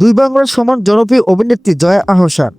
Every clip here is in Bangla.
দুই বাংলার সমান জনপ্রিয় অভিনেত্রী জয়া আহসান।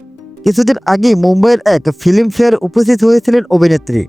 কিছুদিন আগেই মুম্বাইয়ের এক ফিল্ম ফেয়ার উপস্থিত হয়েছিলেন অভিনেত্রী।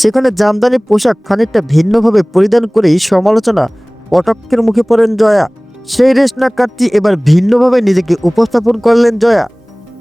সেখানে জামদানি পোশাক খানিকটা ভিন্নভাবে পরিধান করেই সমালোচনা কটাক্ষের মুখে পড়েন জয়া। সেই রেশ না কাটতি এবার ভিন্নভাবে নিজেকে উপস্থাপন করলেন জয়া।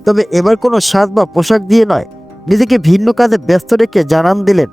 তবে এবার কোনো সাজ বা পোশাক দিয়ে নয়, নিজেকে ভিন্ন কাজে ব্যস্ত রেখে জানান দিলেন।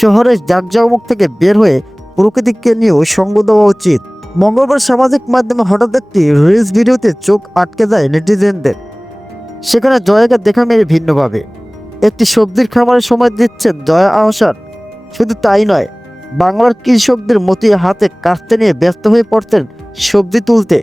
শহরের জাকজমক থেকে বের হয়ে প্রকৃতিকে নিয়েও সঙ্গ দেওয়া উচিত। মঙ্গলবার সামাজিক মাধ্যমে হঠাৎ একটি রিলস ভিডিওতে চোখ আটকে যায় নেটিজেনদের। সেখানে জয়াকে দেখা মেরে ভিন্নভাবে। একটি সবজির খামারের সময় দিচ্ছেন জয়া আহসান। শুধু তাই নয়, বাংলার কৃষকদের মতি হাতে কাস্তে নিয়ে ব্যস্ত হয়ে পড়তেন সবজি তুলতে।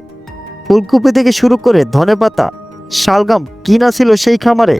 ফুলকপি থেকে শুরু করে ধনেপাতা শালগাম, কিনা ছিল সেই খামারে।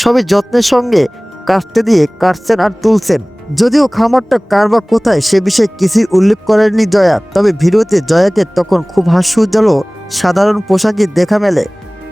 সবই যত্নের সঙ্গে কাস্তে দিয়ে কাটছেন আর তুলছেন। যদিও খামারটা কার বা কোথায় সে বিষয়ে কিছুই উল্লেখ করেননি জয়া, তবে ভিডিওতে জয়াকে তখন খুব হাস্যোজ্জ্বল সাধারণ পোশাকই দেখা মেলে।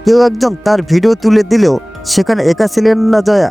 কেউ একজন তার ভিডিও তুলে দিলেও সেখানে একা ছিলেন না জয়া।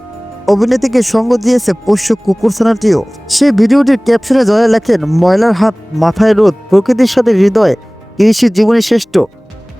অভিনেত্রীকে সঙ্গ দিয়েছে পোষ্য কুকুরছানাটিও সেই ভিডিওটির ক্যাপশনে জয়া লেখেন, ময়লার হাত মাথায় রোদ, প্রকৃতির সাথে হৃদয়, কৃষি জীবনে শ্রেষ্ঠ।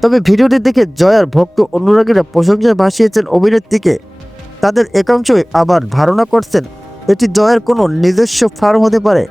তবে ভিডিওটি দেখে জয়ার ভক্ত অনুরাগীরা প্রশংসায় ভাসিয়েছেন অভিনেত্রীকে। তাদের একাংশই আবার ধারণা করছেন এটি জয়ের কোনো নিজস্ব ফার্ম হতে পারে,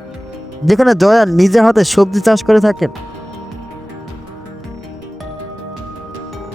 যেখানে জয়া নিজে হাতে সবজি চাষ করে থাকেন।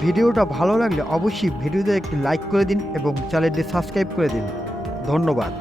ভিডিওটা ভালো লাগলে অবশ্যই ভিডিওতে একটি লাইক করে দিন এবং চ্যানেলটি সাবস্ক্রাইব করে দিন। ধন্যবাদ।